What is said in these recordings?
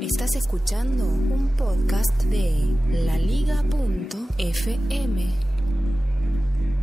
Estás escuchando un podcast de laliga.fm.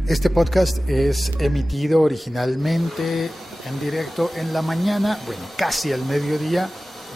Este podcast es emitido originalmente en directo en la mañana, bueno, casi al mediodía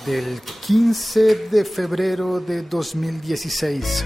del 15 de febrero de 2016.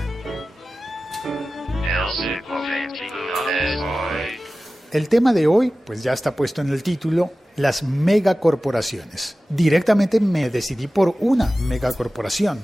El tema de hoy, pues ya está puesto en el título, las megacorporaciones. Directamente me decidí por una megacorporación.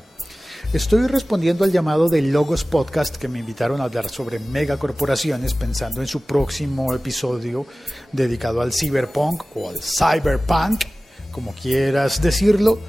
Estoy respondiendo al llamado de Logos Podcast que me invitaron a hablar sobre megacorporaciones pensando en su próximo episodio dedicado al cyberpunk o al cyberpunk, como quieras decirlo.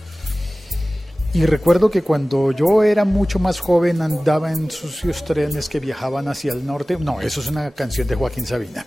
Y recuerdo que cuando yo era mucho más joven andaba en sucios trenes que viajaban hacia el norte. No, eso es una canción de Joaquín Sabina.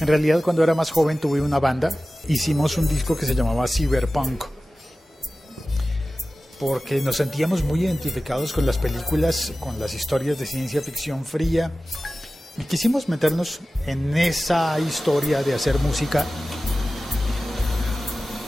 En realidad, cuando era más joven tuve una banda, hicimos un disco que se llamaba Cyberpunk, porque nos sentíamos muy identificados con las películas, con las historias de ciencia ficción fría, y quisimos meternos en esa historia de hacer música.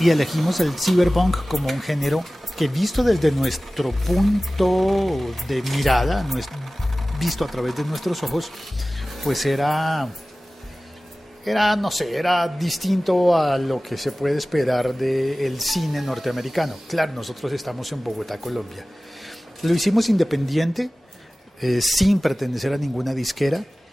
Y elegimos el cyberpunk como un género que visto desde nuestro punto de mirada, visto a través de nuestros ojos, pues era era, no sé, era distinto a lo que se puede esperar del cine norteamericano. Claro, nosotros estamos en Bogotá, Colombia. Lo hicimos independiente, eh, sin pertenecer a ninguna disquera.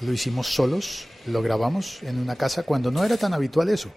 Lo hicimos solos, lo grabamos en una casa cuando no era tan habitual eso.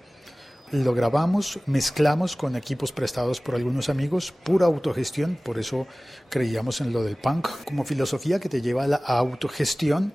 Lo grabamos, mezclamos con equipos prestados por algunos amigos, pura autogestión, por eso creíamos en lo del punk como filosofía que te lleva a la autogestión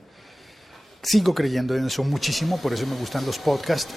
sigo creyendo en eso muchísimo, por eso me gustan los podcasts.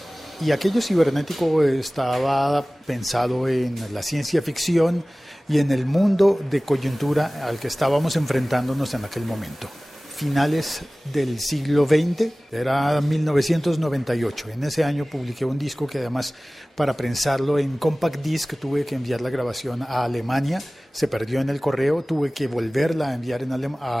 Y aquello cibernético estaba pensado en la ciencia ficción y en el mundo de coyuntura al que estábamos enfrentándonos en aquel momento. Finales del siglo XX, era 1998. En ese año publiqué un disco que además para prensarlo en compact disc tuve que enviar la grabación a Alemania, se perdió en el correo, tuve que volverla a enviar en a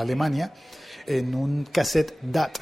Alemania en un cassette DAT,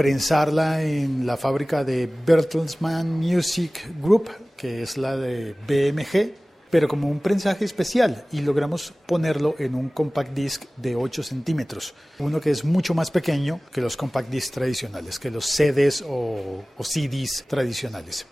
prensarla en la fábrica de Bertelsmann Music Group, que es la de BMG, pero como un prensaje especial y logramos ponerlo en un compact disc de 8 centímetros, uno que es mucho más pequeño que los compact discs tradicionales, que los CDs o, CDs tradicionales.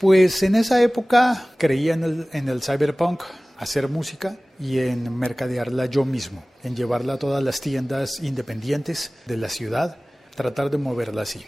Pues en esa época creía en el cyberpunk, hacer música y en mercadearla yo mismo, en llevarla a todas las tiendas independientes de la ciudad, tratar de moverla así.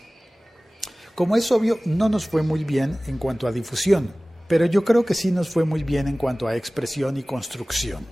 Como es obvio, no nos fue muy bien en cuanto a difusión, pero yo creo que sí nos fue muy bien en cuanto a expresión y construcción.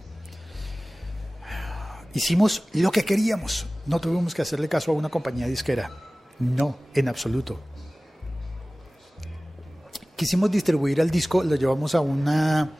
Hicimos lo que queríamos, no tuvimos que hacerle caso a una compañía disquera, no, en absoluto. Quisimos distribuir el disco, lo llevamos a una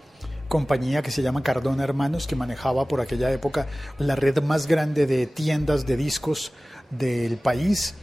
compañía que se llama Cardona Hermanos, que manejaba por aquella época la red más grande de tiendas de discos del país,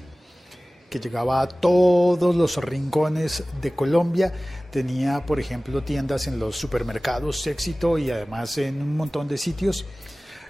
que llegaba a todos los rincones de Colombia. Tenía, por ejemplo, tiendas en los supermercados éxito y además en un montón de sitios.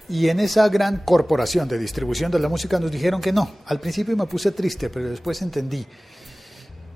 Y en esa gran corporación de distribución de la música nos dijeron que no. Al principio me puse triste, pero después entendí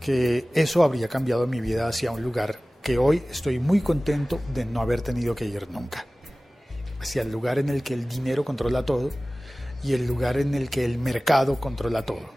que eso habría cambiado mi vida hacia un lugar que hoy estoy muy contento de no haber tenido que ir nunca. Hacia el lugar en el que el dinero controla todo y el lugar en el que el mercado controla todo.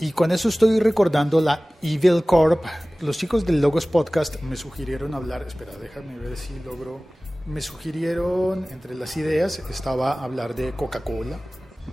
Y con eso estoy recordando la Evil Corp. Los chicos del Logos Podcast me sugirieron hablar, espera, déjame ver si logro. Me sugirieron, entre las ideas, estaba hablar de Coca-Cola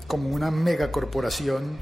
como una megacorporación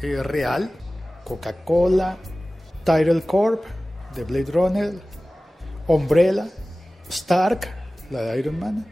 eh, real. Coca-Cola, Title Corp, de Blade Runner, Umbrella, Stark, la de Iron Man,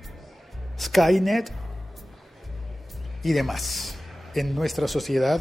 Skynet y demás en nuestra sociedad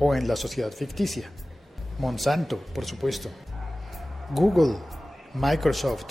o en la sociedad ficticia. Monsanto, por supuesto. Google, Microsoft,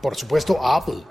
por supuesto Apple.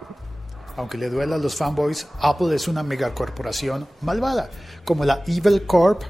Aunque le duela a los fanboys, Apple es una megacorporación malvada, como la Evil Corp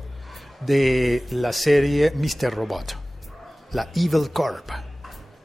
de la serie Mr. Robot la Evil Corp,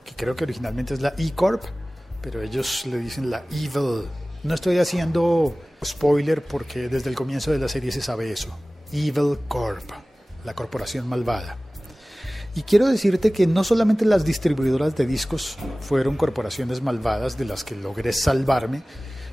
que creo que originalmente es la E-Corp, pero ellos le dicen la Evil. No estoy haciendo spoiler porque desde el comienzo de la serie se sabe eso. Evil Corp, la corporación malvada. Y quiero decirte que no solamente las distribuidoras de discos fueron corporaciones malvadas de las que logré salvarme,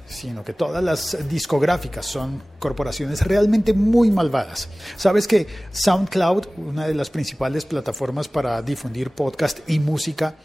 sino que todas las discográficas son corporaciones realmente muy malvadas. Sabes que SoundCloud, una de las principales plataformas para difundir podcast y música,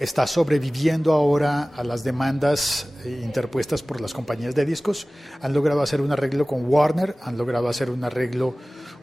está sobreviviendo ahora a las demandas eh, interpuestas por las compañías de discos. Han logrado hacer un arreglo con Warner, han logrado hacer un arreglo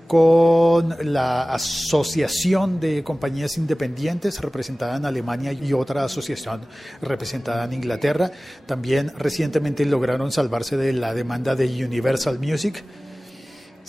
con la Asociación de Compañías Independientes representada en Alemania y otra asociación representada en Inglaterra. También recientemente lograron salvarse de la demanda de Universal Music.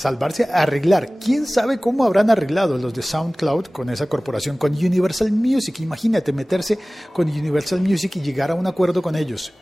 Salvarse, arreglar. ¿Quién sabe cómo habrán arreglado los de SoundCloud con esa corporación, con Universal Music? Imagínate meterse con Universal Music y llegar a un acuerdo con ellos.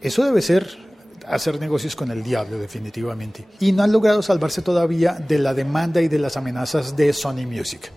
Eso debe ser hacer negocios con el diablo definitivamente. Y no han logrado salvarse todavía de la demanda y de las amenazas de Sony Music.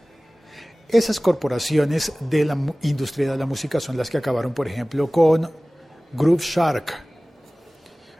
Esas corporaciones de la industria de la música son las que acabaron, por ejemplo, con Groove Shark.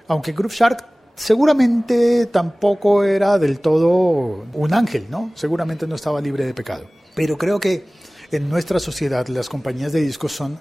Aunque Groove Shark seguramente tampoco era del todo un ángel, ¿no? Seguramente no estaba libre de pecado. Pero creo que en nuestra sociedad las compañías de discos son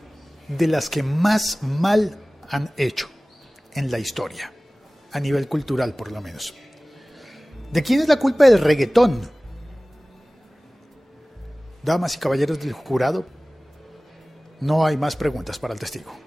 de las que más mal han hecho en la historia, a nivel cultural por lo menos. ¿De quién es la culpa del reggaetón? Damas y caballeros del jurado, no hay más preguntas para el testigo.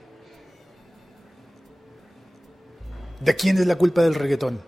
¿De quién es la culpa del reggaetón?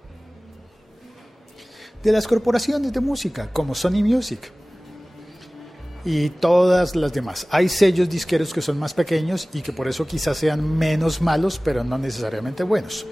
De las corporaciones de música, como Sony Music y todas las demás. Hay sellos disqueros que son más pequeños y que por eso quizás sean menos malos, pero no necesariamente buenos.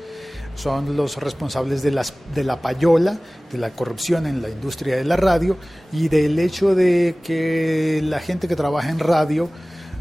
Son los responsables de, las, de la payola, de la corrupción en la industria de la radio y del hecho de que la gente que trabaja en radio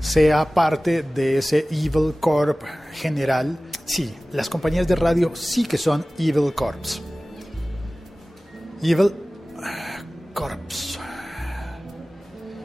sea parte de ese Evil Corp general. Sí, las compañías de radio sí que son Evil Corps. Evil Corps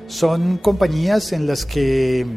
son compañías en las que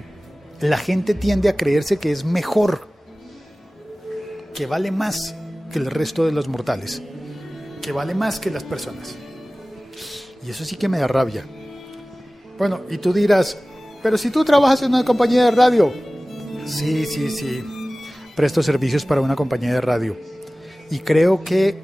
la gente tiende a creerse que es mejor, que vale más que el resto de los mortales, que vale más que las personas. Y eso sí que me da rabia. Bueno, y tú dirás, pero si tú trabajas en una compañía de radio, sí, sí, sí, presto servicios para una compañía de radio. Y creo que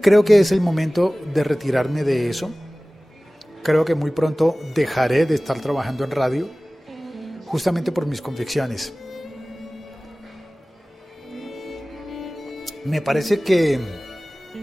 creo que es el momento de retirarme de eso creo que muy pronto dejaré de estar trabajando en radio justamente por mis convicciones. Me parece que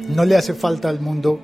no le hace falta al mundo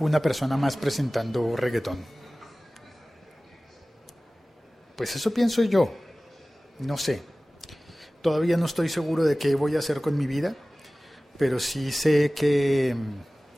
una persona más presentando reggaetón. Pues eso pienso yo. No sé. Todavía no estoy seguro de qué voy a hacer con mi vida, pero sí sé que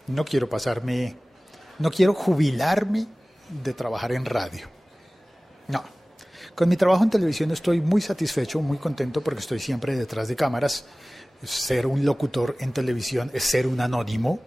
no quiero pasarme no quiero jubilarme de trabajar en radio. No. Con mi trabajo en televisión estoy muy satisfecho, muy contento porque estoy siempre detrás de cámaras. Ser un locutor en televisión es ser un anónimo,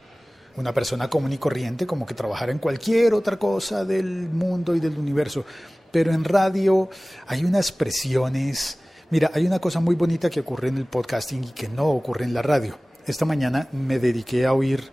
una persona común y corriente, como que trabajar en cualquier otra cosa del mundo y del universo. Pero en radio hay unas presiones. Mira, hay una cosa muy bonita que ocurre en el podcasting y que no ocurre en la radio. Esta mañana me dediqué a oír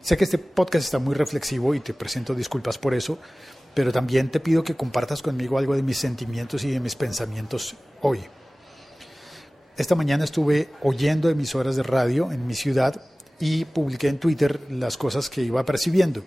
Sé que este podcast está muy reflexivo y te presento disculpas por eso, pero también te pido que compartas conmigo algo de mis sentimientos y de mis pensamientos hoy. Esta mañana estuve oyendo emisoras de radio en mi ciudad y publiqué en Twitter las cosas que iba percibiendo.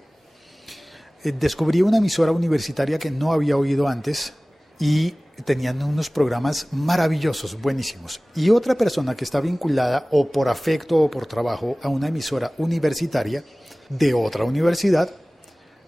Eh, descubrí una emisora universitaria que no había oído antes y tenían unos programas maravillosos, buenísimos. Y otra persona que está vinculada o por afecto o por trabajo a una emisora universitaria de otra universidad,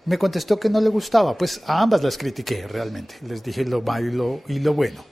me contestó que no le gustaba. Pues a ambas las critiqué realmente, les dije lo malo y lo, bueno.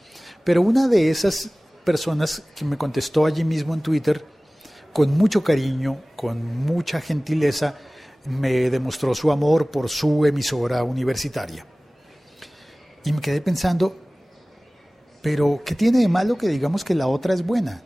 Pero una de esas personas que me contestó allí mismo en Twitter, con mucho cariño, con mucha gentileza, me demostró su amor por su emisora universitaria. Y me quedé pensando, pero ¿qué tiene de malo que digamos que la otra es buena?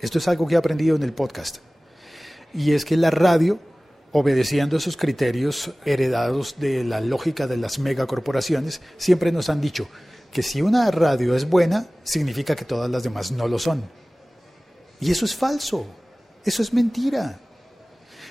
Esto es algo que he aprendido en el podcast. Y es que la radio obedeciendo esos criterios heredados de la lógica de las megacorporaciones, siempre nos han dicho que si una radio es buena, significa que todas las demás no lo son. Y eso es falso, eso es mentira.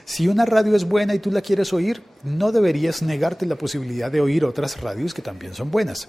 Si una radio es buena y tú la quieres oír, no deberías negarte la posibilidad de oír otras radios que también son buenas.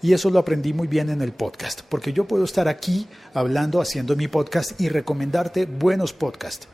Y eso lo aprendí muy bien en el podcast, porque yo puedo estar aquí hablando, haciendo mi podcast y recomendarte buenos podcasts.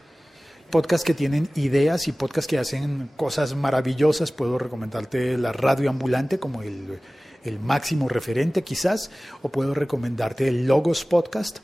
Podcasts que tienen ideas y podcasts que hacen cosas maravillosas. Puedo recomendarte la radio ambulante como el, el máximo referente quizás, o puedo recomendarte el Logos Podcast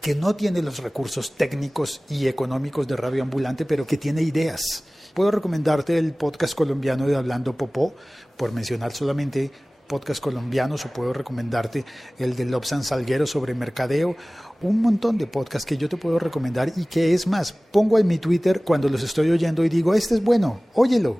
que no tiene los recursos técnicos y económicos de radio ambulante, pero que tiene ideas. Puedo recomendarte el podcast colombiano de Hablando Popó, por mencionar solamente podcast colombianos, o puedo recomendarte el de Lobsan Salguero sobre mercadeo, un montón de podcasts que yo te puedo recomendar y que es más, pongo en mi Twitter cuando los estoy oyendo y digo, este es bueno, óyelo,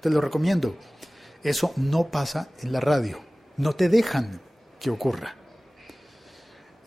te lo recomiendo. Eso no pasa en la radio, no te dejan que ocurra.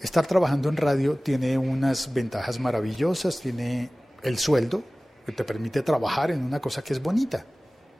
Estar trabajando en radio tiene unas ventajas maravillosas, tiene el sueldo, que te permite trabajar en una cosa que es bonita.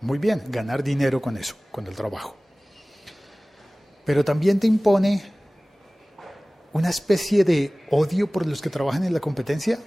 Muy bien, ganar dinero con eso, con el trabajo. Pero también te impone una especie de odio por los que trabajan en la competencia.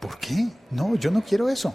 ¿Por qué? No, yo no quiero eso.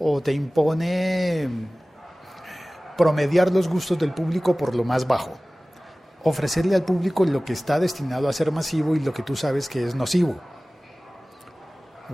O te impone promediar los gustos del público por lo más bajo ofrecerle al público lo que está destinado a ser masivo y lo que tú sabes que es nocivo.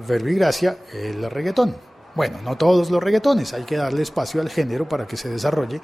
Verbo y gracia, el reggaetón. Bueno, no todos los reggaetones, hay que darle espacio al género para que se desarrolle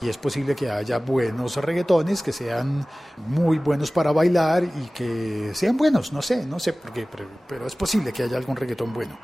y es posible que haya buenos reggaetones que sean muy buenos para bailar y que sean buenos, no sé, no sé por pero, pero es posible que haya algún reggaetón bueno.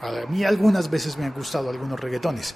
A mí algunas veces me han gustado algunos reggaetones,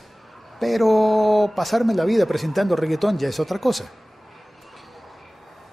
pero pasarme la vida presentando reggaetón ya es otra cosa.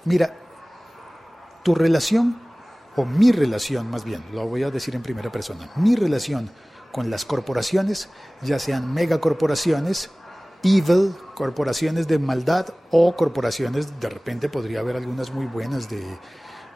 Mira, tu relación, o mi relación más bien, lo voy a decir en primera persona, mi relación con las corporaciones, ya sean megacorporaciones, evil, corporaciones de maldad o corporaciones, de repente podría haber algunas muy buenas de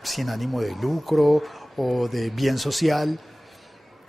sin ánimo de lucro o de bien social.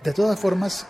De todas formas,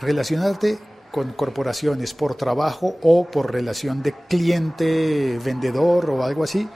relacionarte con corporaciones por trabajo o por relación de cliente-vendedor o algo así,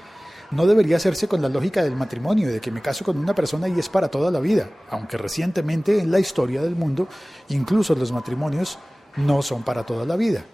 no debería hacerse con la lógica del matrimonio, de que me caso con una persona y es para toda la vida, aunque recientemente en la historia del mundo incluso los matrimonios no son para toda la vida.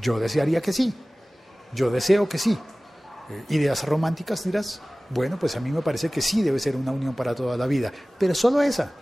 Yo desearía que sí, yo deseo que sí. Eh, ¿Ideas románticas dirás? Bueno, pues a mí me parece que sí debe ser una unión para toda la vida, pero solo esa,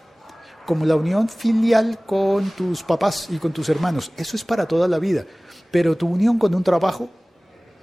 como la unión filial con tus papás y con tus hermanos, eso es para toda la vida, pero tu unión con un trabajo,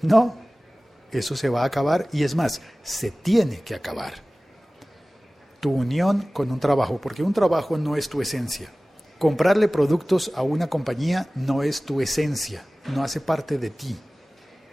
no, eso se va a acabar y es más, se tiene que acabar. Tu unión con un trabajo, porque un trabajo no es tu esencia. Comprarle productos a una compañía no es tu esencia, no hace parte de ti.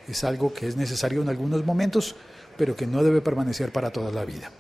Es algo que es necesario en algunos momentos, pero que no debe permanecer para toda la vida.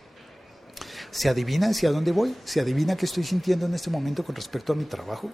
¿Se adivina hacia dónde voy? ¿Se adivina qué estoy sintiendo en este momento con respecto a mi trabajo?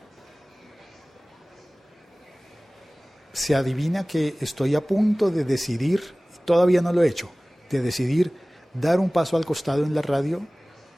¿Se adivina que estoy a punto de decidir todavía no lo he hecho, de decidir dar un paso al costado en la radio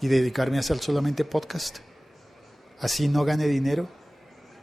y dedicarme a hacer solamente podcast. Así no gane dinero.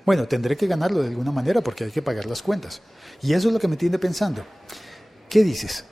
Bueno, tendré que ganarlo de alguna manera porque hay que pagar las cuentas. Y eso es lo que me tiene pensando. ¿Qué dices?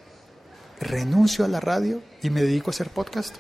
¿Renuncio a la radio y me dedico a hacer podcast?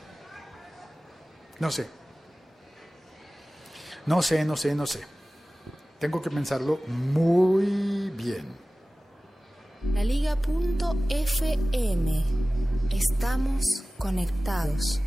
No sé. No sé, no sé, no sé. Tengo que pensarlo muy bien. La Liga.fm. Estamos conectados.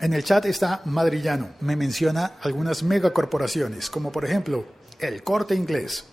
En el chat está Madrillano. Me menciona algunas megacorporaciones, como por ejemplo el Corte Inglés,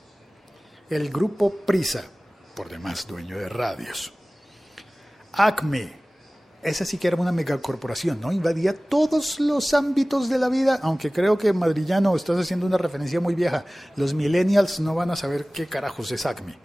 el Grupo Prisa, por demás dueño de radios, Acme, esa sí que era una megacorporación, ¿no? Invadía todos los ámbitos de la vida, aunque creo que Madrillano estás haciendo una referencia muy vieja. Los millennials no van a saber qué carajos es Acme.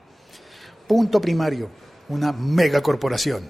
Punto primario, una megacorporación.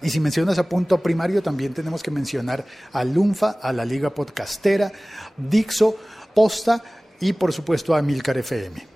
Y si mencionas a punto primario, también tenemos que mencionar a Lunfa, a la Liga Podcastera, Dixo, Posta y por supuesto a Milcar FM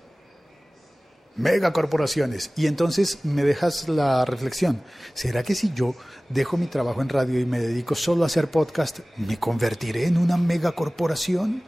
megacorporaciones. Y entonces me dejas la reflexión, ¿será que si yo dejo mi trabajo en radio y me dedico solo a hacer podcast, me convertiré en una megacorporación?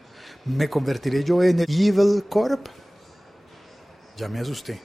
¿Me convertiré yo en el Evil Corp? Ya me asusté.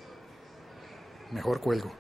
Mejor cuelgo.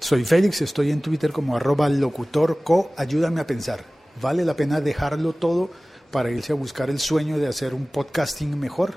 Soy Félix, estoy en Twitter como arroba locutorco. Ayúdame a pensar. ¿Vale la pena dejarlo todo para irse a buscar el sueño de hacer un podcasting mejor?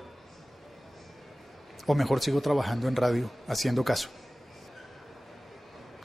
¿O mejor sigo trabajando en radio haciendo caso?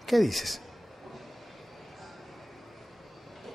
¿Qué dices?